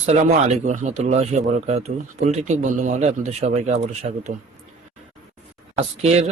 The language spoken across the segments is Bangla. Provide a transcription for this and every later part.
আসসালামু আলাইকুম রহমতুল্লাহ বরকাত পলিটেকনিক বন্ধু মহলে আপনাদের সবাইকে আবারও স্বাগত আজকের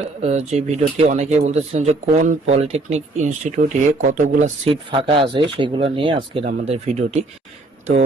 যে ভিডিওটি অনেকে বলতেছেন যে কোন পলিটেকনিক ইনস্টিটিউটে কতগুলো সিট ফাঁকা আছে সেগুলো নিয়ে আজকের আমাদের ভিডিওটি। তো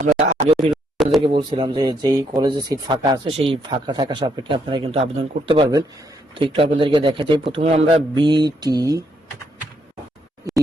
আমরা আগের ভিডিওতে বলছিলাম যে যেই কলেজে সিট ফাঁকা আছে সেই ফাঁকা থাকা সাপেক্ষে আপনারা কিন্তু আবেদন করতে পারবেন। তো একটু আপনাদেরকে দেখাচ্ছি প্রথমে আমরা বিটি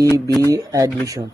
ইবি অ্যাডমিশন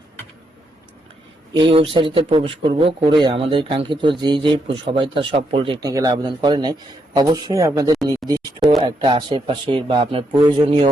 এই ওয়েবসাইটে প্রবেশ করব করে আমাদের কাঙ্ক্ষিত যে যে সবাই তার সব পলিটেকনিক্যাল আবেদন করে নেয়, অবশ্যই আপনাদের নির্দিষ্ট একটা আশেপাশের বা আপনার প্রয়োজনীয়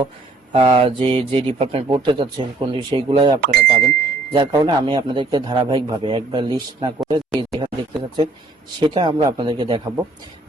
যে যে ডিপার্টমেন্ট পড়তে চাচ্ছেন কোন সেইগুলাই আপনারা পাবেন। যার কারণে আমি আপনাদেরকে ধারাবাহিকভাবে একবার লিস্ট না করে যেখানে দেখতে চাচ্ছেন সেটা আমরা আপনাদেরকে দেখাবো।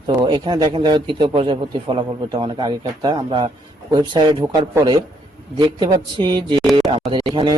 তো এখানে দেখেন যারা তৃতীয় পর্যায় ভর্তির ফলাফল পেতে অনেক আগেকার তা আমরা ওয়েবসাইটে ঢোকার পরে দেখতে পাচ্ছি যে আমাদের এখানে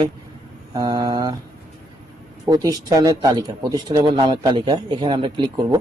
প্রতিষ্ঠানের তালিকা প্রতিষ্ঠান এবং নামের তালিকা, এখানে আমরা ক্লিক করব।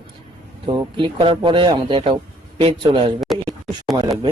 তো ক্লিক করার পরে আমাদের একটা পেজ চলে আসবে, একটু সময় লাগবে।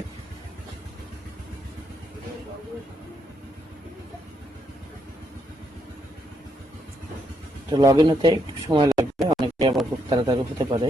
লগ ইন হতে একটু সময় লাগবে, অনেকে আবার খুব তাড়াতাড়ি হতে পারে।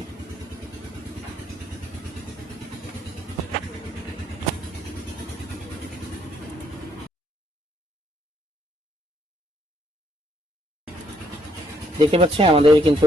দেখতে পাচ্ছি আমাদের কিন্তু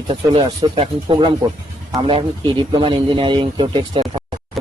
এটা চলে আসছে। তো এখন প্রোগ্রাম কোড। আমরা এখন কি ডিপ্লোমা ইঞ্জিনিয়ারিং কেউ টেক্সটাইল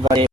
পারে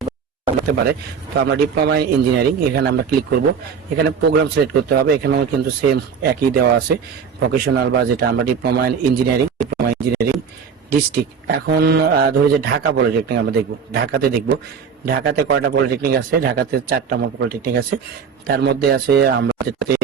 পারে, তো আমরা ডিপ্লোমা ইঞ্জিনিয়ারিং এখানে আমরা ক্লিক করব। এখানে প্রোগ্রাম সিলেক্ট করতে হবে। এখানেও কিন্তু সেম একই দেওয়া আছে। ভোকেশনাল বা যেটা আমরা diploma engineering diploma engineering district এখন ধরি যে ঢাকা পলিটেকনিক আমরা দেখব। ঢাকাতে দেখব। ঢাকাতে কয়টা পলিটেকনিক আছে? ঢাকাতে চারটা মোট পলিটেকনিক আছে। তার মধ্যে আছে আমরা যেটাতে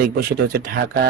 দেখব সেটা হচ্ছে ঢাকা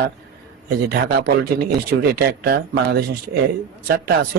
এই যে ঢাকা পলিটেকনিক ইনস্টিটিউট, এটা একটা বাংলাদেশ চারটা আছে।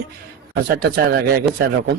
আর চারটা চার আগে আগে চার রকম।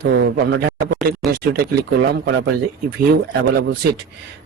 তো আমরা ঢাকা পলিটেকনিক ইনস্টিটিউটে ক্লিক করলাম, করার পরে যে ভিউ অ্যাভেলেবল সিট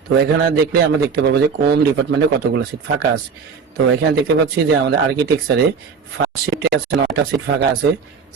তো এখানে দেখলে আমরা দেখতে পাবো যে কোন ডিপার্টমেন্টে কতগুলো সিট ফাঁকা আছে। তো এখানে দেখতে পাচ্ছি যে আমাদের আর্কিটেকচারে ফার্স্ট শিফটে আছে নয়টা সিট ফাঁকা আছে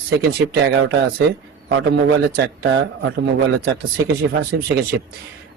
সেকেন্ড শিফটে এগারোটা আছে অটোমোবাইলের চারটা অটোমোবাইলের চারটা second shift first shift second shift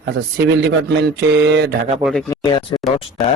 আচ্ছা সিভিল ডিপার্টমেন্টে ঢাকা পলিটেকনিকে আছে দশটা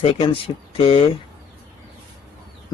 সেকেন্ড শিফটে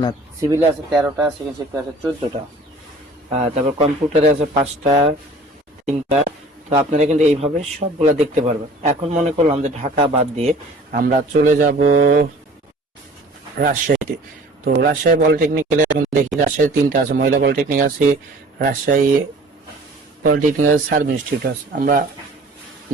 না সিভিলে আছে তেরোটা সেকেন্ড শিফটে আছে চোদ্দটা। তারপর কম্পিউটারে আছে পাঁচটা, তিনটা। তো আপনারা কিন্তু এইভাবে সবগুলা দেখতে পারবেন। এখন মনে করলাম যে ঢাকা বাদ দিয়ে আমরা চলে যাব রাজশাহীতে। তো রাজশাহী পলিটেকনিক্যালে দেখি রাজশাহী তিনটা আছে, মহিলা পলিটেকনিক আছে, রাজশাহী পলিটেকনিক আছে সার্ভ ইনস্টিটিউট আছে। আমরা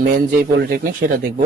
মেন যে পলিটেকনিক সেটা দেখব।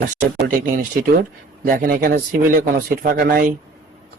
রাজশাহী পলিটেকনিক ইনস্টিটিউট দেখেন এখানে সিভিলে কোনো সিট ফাঁকা নাই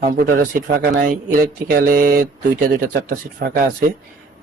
কম্পিউটারে সিট ফাঁকা নাই ইলেকট্রিক্যালে দুইটা দুইটা, চারটা সিট ফাঁকা আছে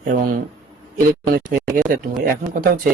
এবং ইলেকট্রনিক্স এখন কথা হচ্ছে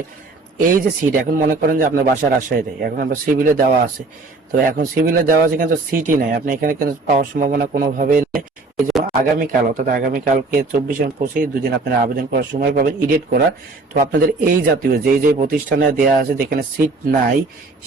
এই যে সিট এখন মনে করেন যে আপনার বাসা রাজশাহীতে এখন আপনার সিভিলে দেওয়া আছে। তো এখন সিভিলে দেওয়া আছে কিন্তু সিটই নাই। আপনি এখানে কিন্তু পাওয়ার সম্ভাবনা কোনোভাবে নেই। এই জন্য আগামীকাল, অর্থাৎ আগামীকালকে চব্বিশ এবং পঁচিশ দুদিন আপনারা আবেদন করার সময় পাবেন এডিট করার। তো আপনাদের এই জাতীয় যে যে প্রতিষ্ঠানে দেওয়া আছে, যেখানে সিট নাই,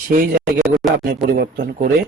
সেই জায়গাগুলো আপনি পরিবর্তন করে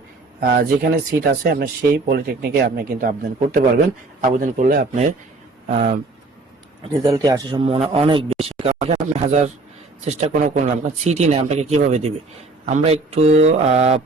যেখানে সিট আছে, আপনি সেই পলিটেকনিকে আপনি কিন্তু আবেদন করতে পারবেন। আবেদন করলে আপনার রেজাল্টে আসার সম্ভাবনা অনেক বেশি। কারণ আপনি হাজার চেষ্টা কোনো করলাম কারণ সিটই নেই আপনাকে কীভাবে দিবে? আমরা একটু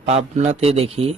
পাবনাতে দেখি।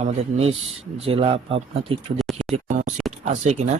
আমাদের নিজ জেলা পাবনাতে একটু দেখি যে কোনো সিট আছে কিনা।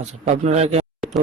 আচ্ছা পাবনার আগে তো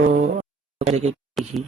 দেখি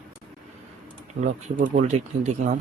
লক্ষ্মীপুর পলিটেকনিক দেখলাম।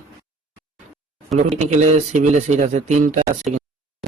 সিভিলে সিট আছে, তিনটা আছে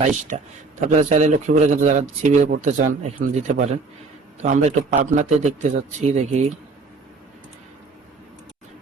বাইশটা। তো আপনারা চাইলে লক্ষ্মীপুরে কিন্তু যারা সিভিলে পড়তে চান, এখানে দিতে পারেন। তো আমরা একটু পাবনাতে দেখতে চাচ্ছি দেখি।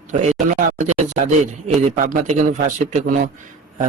তো এই জন্য আমাদের যাদের, এই যে পাবনাতে কিন্তু ফার্স্ট শিফটে কোনো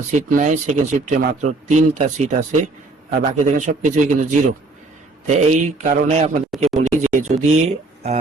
সিট নাই সেকেন্ড শিফটে মাত্র তিনটা সিট আছে, আর বাকি দেখেন সবকিছুই কিন্তু জিরো তো এই কারণে আপনাদেরকে বলি যে যদি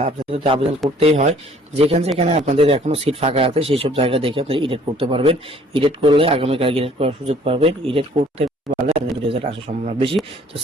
আপনাদের যদি আবেদন করতেই হয়, যেখানে যেখানে আপনাদের এখনও সিট ফাঁকা আছে, সেই সব জায়গা দেখে আপনি ইডেট করতে পারবেন। ইডেট করলে আগামীকাল ইডেট করার সুযোগ পাবেন। ইডেট করতে পারলে রেজাল্ট আসার সম্ভাবনা বেশি। তো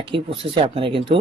একই প্রসেসে আপনারা কিন্তু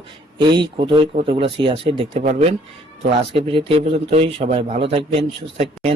এই কতই কতগুলো সি আছে দেখতে পারবেন। তো ভিডিওতে এই পর্যন্তই। সবাই ভালো থাকবেন, সুস্থ থাকবেন।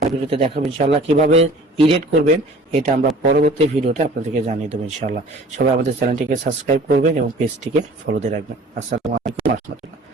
ভিডিওতে দেখাবো ইনশাল্লাহ কীভাবে ইডিট করবেন, এটা আমরা পরবর্তী ভিডিওতে আপনাদেরকে জানিয়ে দেবো ইনশাল্লাহ সবাই আমাদের চ্যানেলটিকে সাবস্ক্রাইব করবেন এবং পেজটিকে ফলো দিয়ে রাখবেন। আসসালামু আলাইকুম রহমতুল্লাহ।